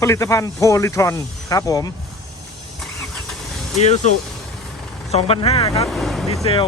ผลิตภัณฑ์โพลิทรอนครับผมอีสุ2005 ครับ ดีเซล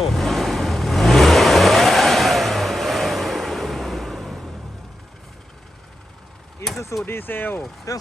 อีซูซูดีเซล เครื่อง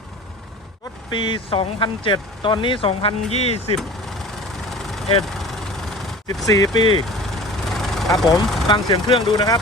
2005 รถปี 2007 ตอนนี้ 2020 14 ปี ครับผม ฟังเสียงเครื่องดูนะครับ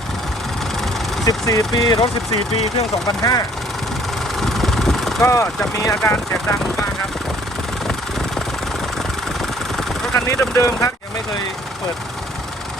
14 ปี รถ 14 ปี เครื่อง 2005 ก็จะมีอาการเสียงดังบ้างครับรถคันนี้เดิมๆครับ ยังไม่เคยเปิด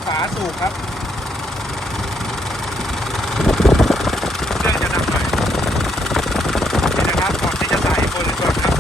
ฝาสูบครับ เครื่องจะดังหน่อยนี่นะครับก่อนที่จะใส่โพลิทรอนครับ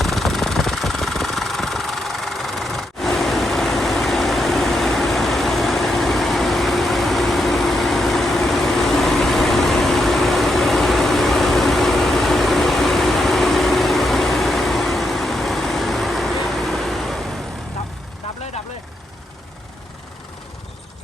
ดับดับเลยดับเลย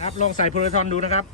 ครับ ลองใส่โพลิทรอนดูนะครับ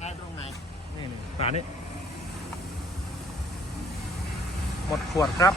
ได้ตรงไหนนี่นี่ฝานี้หมดขวดครับ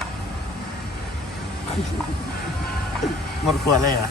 หมดขวดเลยเหรอ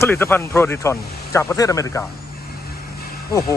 ผลิตภัณฑ์โพลิทรอนจากประเทศอเมริกา โอ้โห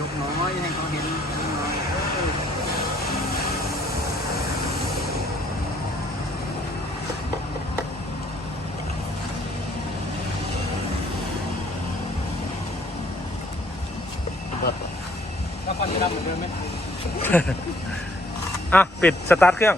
ยกน้อยให้เขาเห็น แล้วควันจะดำเหมือนเดิมไหมอะ ปิดสตาร์ทเครื่อง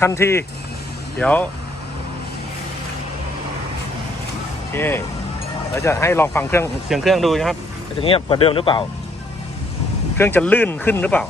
ทันที เดี๋ยว โอเคเราจะให้ลองฟังเครื่องเสียงเครื่องดูนะครับจะเงียบกว่าเดิมหรือเปล่า เครื่องจะลื่นขึ้นหรือเปล่า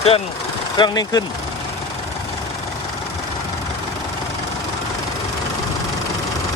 เครื่องเครื่องนิ่งขึ้น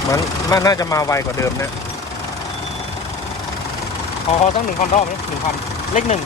มือนมันน่าจะมาไวกว่าเดิมนะ ขอพอต้องหนึ่งพันรอบนะหนึ่งพันเลขหนึ่ง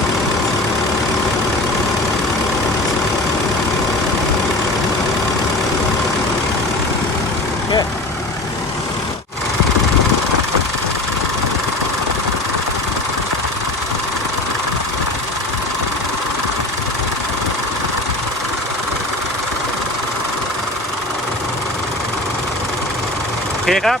เคครับ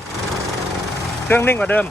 เครื่องนิ่งกว่าเดิม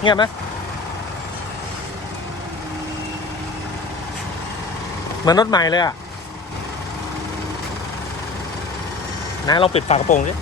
เงียบไหมเหมือนรถใหม่เลยอะนะเราปิดฝากระโปรงดิ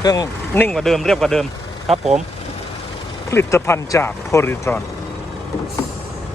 เครื่องนิ่งกว่าเดิมเรียบกว่าเดิมครับผม ผลิตภัณฑ์จากโพลิทรอน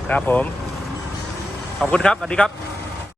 ครับผม ขอบคุณครับสวัสดีครับ